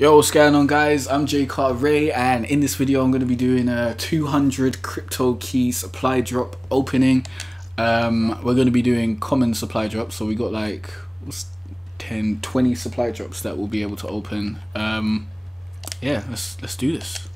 Yo, what's going on guys? I'm Jay Cartere and in this video I'm going to be doing a 200 Cryptokey supply drop opening. Um, we're going to be doing common supply drops, so we got like 10, 20 supply drops that we'll be able to open. Um, yeah, let's let's do this.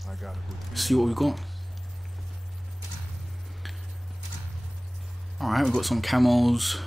Let's see what we've got. Alright, we've got some camels.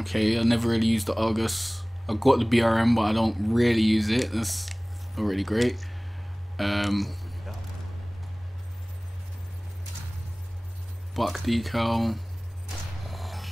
Okay, I never really used the Argus. I got the BRM, but I don't really use it. That's not really great. Um, Buck decal.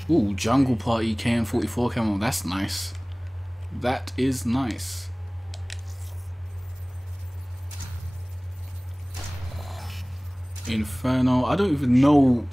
Ooh, Jungle Party KN44 camo. That's nice. That is nice. Inferno. I don't even know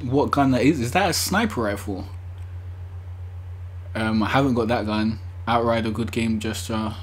what gun that is. Is that a sniper rifle? Um, I haven't got that gun. Outrider, good game gesture.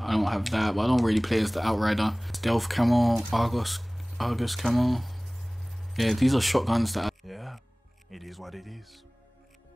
I don't have that, but I don't really play as the Outrider. Stealth camo, Argus, Argus camo. Yeah, these are shotguns that. I yeah, it is what it is.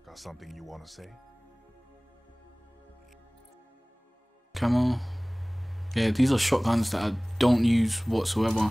Got something you want to say? Camo. Yeah, these are shotguns that I don't use whatsoever.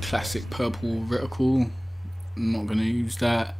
Classic purple reticle. I'm not gonna use that.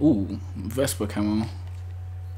Ooh, Vesper camo.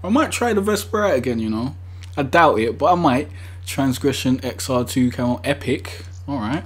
I might try the Vesper out again, you know. I doubt it, but I might. Transgression XR2 camo Epic. Alright.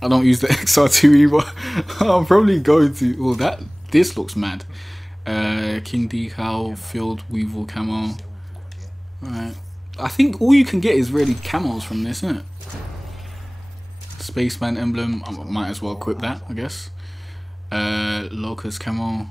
I don't use the XR2 either. I'm probably going to. Well, that this looks mad. Uh, King Decal, Field Weevil camo. Alright. I think all you can get is really camos from this, isn't it? Spaceman emblem. I might as well equip that, I guess. Uh, Locus camo.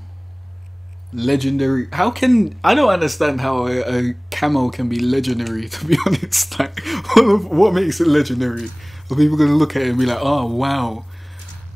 Legendary. How can I don't understand how a, a camo can be legendary? To be honest, like what, what makes it legendary? Are people gonna look at it and be like, "Oh wow,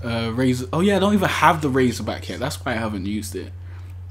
uh, razor"? Oh yeah, I don't even have the Razorback yet. That's why I haven't used it.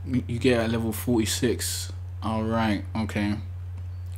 You get at level forty six. All right, okay.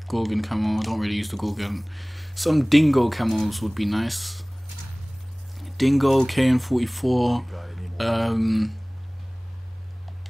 Gorgon camo. I don't really use the Gorgon. Some Dingo camels would be nice. Dingo KN44. Um,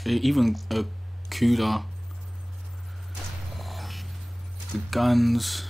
even a Kuda. The guns.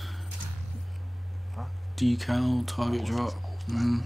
Decal, target drop. Mm.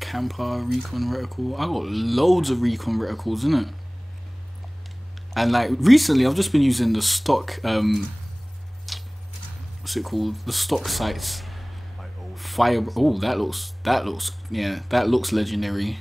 Camper, recon reticle. I got loads of recon reticles, isn't it? And like recently, I've just been using the stock. Um, what's it called? The stock sights fire oh that looks that looks yeah that looks legendary.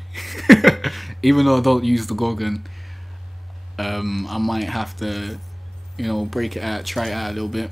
Even though I don't use the Gorgon um I might have to you know break it out try it out a little bit.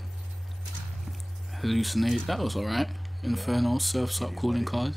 Hallucinate that was alright. Inferno surfs up calling cards.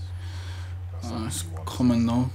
uh, it's common though.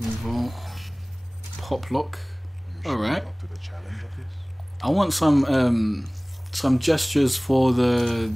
Revolt pop lock. Alright. I want some um some gestures for the?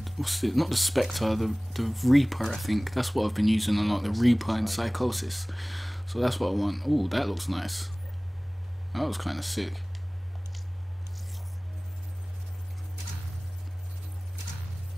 Not the Spectre, the the Reaper. I think that's what I've been using a lot. The Reaper and Psychosis. So that's what I want. Oh, that looks nice. That was kind of sick.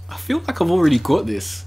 I feel like I've already got this.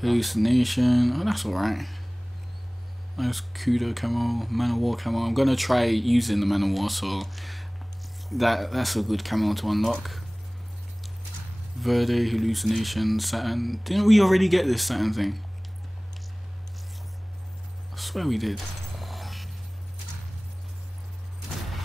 Hallucination. Oh, that's alright. Nice Kuda camo, Man-O-War camo. I'm gonna try using the Man-O-War, so that that's a good camo to unlock. Verde, Hallucination, Saturn. Didn't we already get this Saturn thing? I swear we did.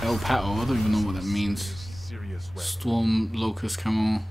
El Pato, I don't even know what that means. Storm, Locus, Camo.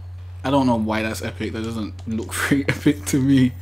I don't know why that's epic, that doesn't look very epic to me.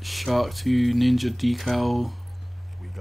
Shark 2, Ninja Decal,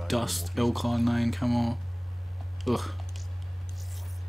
Dust, L-CAR 9 Camo. Ugh.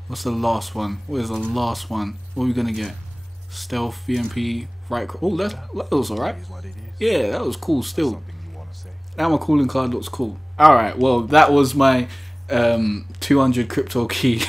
What's the last one? What is the last one? What are we gonna get? Stealth, VMP, right. Oh, that, that was alright. Yeah, that was cool still. Now my calling card looks cool. Alright, well, that was my um, 200 Cryptokey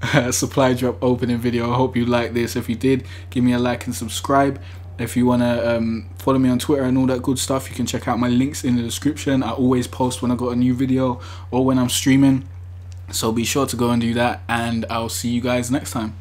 supply drop opening video. I hope you liked this. If you did, give me a like and subscribe. If you want to um, follow me on Twitter and all that good stuff, you can check out my links in the description. I always post when I got a new video or when I'm streaming. So be sure to go and do that and I'll see you guys next time.